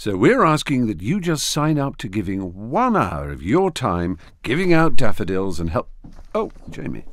So we're asking that you just sign up to giving one hour of your time giving out daffodils and help. Oh, Jamie.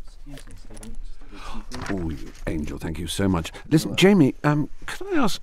Oh, you angel, thank you so much. Listen, Jamie, um, can I ask,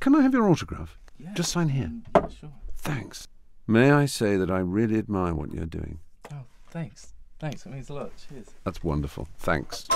can I have your autograph? Yeah. Just sign here. um, Sure. Thanks. May I say that I really admire what you're doing? Oh, thanks. Thanks. It means a lot. Cheers. That's wonderful. Thanks.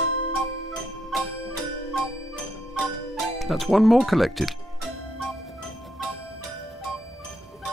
That's one more collected.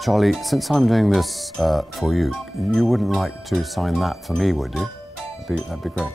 Charlie, since I'm doing this uh, for you, you wouldn't like to sign that for me, would you? That'd be, that'd be great.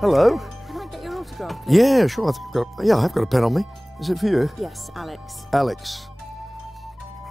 Hello. Can I get your autograph? please? Yeah, sure. I think I've got, yeah, I've got a pen on me. Is it for you? Yes, Alex. Alex.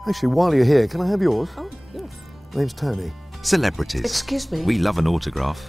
Actually, while you're here, can I have yours? Oh, yes. name's Tony. Celebrities. Excuse me. We love an autograph,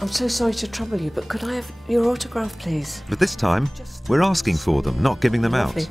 I'm so sorry to trouble you, but could I have your autograph, please? but this time we're asking for them, not giving them out.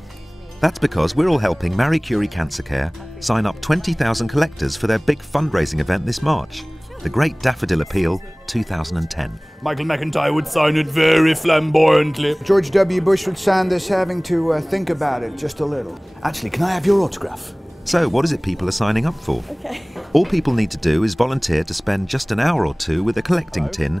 Lovely. That's because we're all helping Marie Curie Cancer Care sign up 20,000 collectors for their big fundraising event this March, the Great Daffodil Appeal 2010. Michael McIntyre would sign it very flamboyantly. George W. Bush would sign this having to uh, think about it just a little. Actually, can I have your autograph? So, what is it people are signing up for? Okay. All people need to do is volunteer to spend just an hour or two with a collecting tin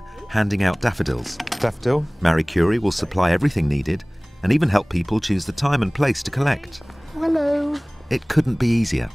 handing out daffodils. Daffodil? Marie Curie will supply everything needed and even help people choose the time and place to collect. Hello. It couldn't be easier.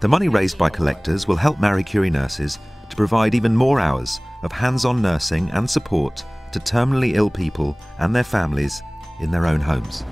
The money raised by collectors will help Marie Curie nurses to provide even more hours of hands-on nursing and support to terminally ill people and their families in their own homes.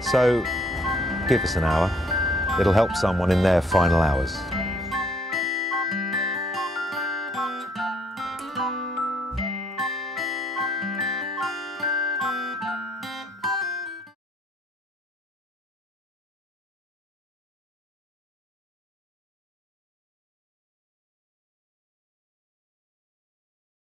So give us an hour. It'll help someone in their final hours.